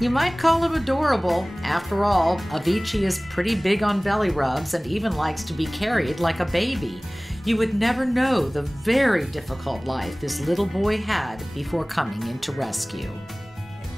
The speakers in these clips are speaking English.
You might call him adorable. After all, Avichii is pretty big on belly rubs and even likes to be carried like a baby. You would never know the very difficult life this little boy had before coming into rescue.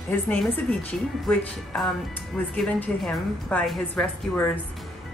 His name is Avichii, which um, was given to him by his rescuers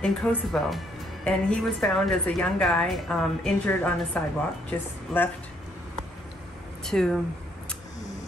in Kosovo. And he was found as a young guy um, injured on the sidewalk, just left to,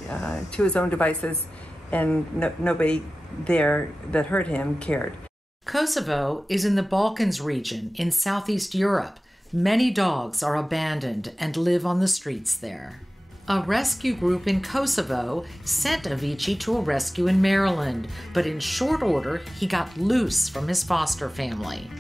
uh, to his own devices, and no, nobody there that hurt him cared. Kosovo is in the Balkans region in southeast Europe. Many dogs are abandoned and live on the streets there. A rescue group in Kosovo sent Avichii to a rescue in Maryland, but in short order, he got loose from his foster family.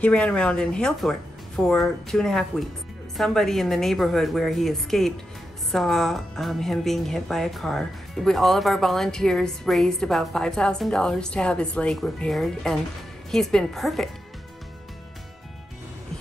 He ran around in Halethorpe for two and a half weeks. Somebody in the neighborhood where he escaped saw um, him being hit by a car. We, all of our volunteers raised about $5,000 to have his leg repaired, and he's been perfect.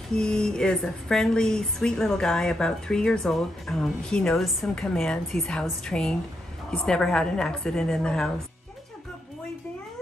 He is a friendly, sweet little guy, about three years old. Um, he knows some commands. He's house trained. He's never had an accident in the house. That's a good boy, Ben.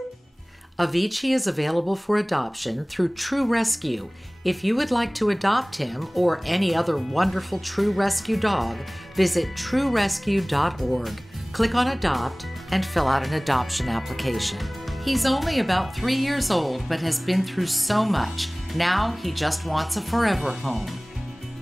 Avichii is available for adoption through TRU Rescue. If you would like to adopt him or any other wonderful TRU Rescue dog, visit trurescue.org. Click on Adopt and fill out an adoption application. He's only about three years old but has been through so much. Now he just wants a forever home.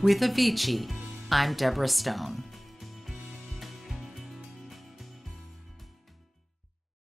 With Avichii, I'm Deborah Stone.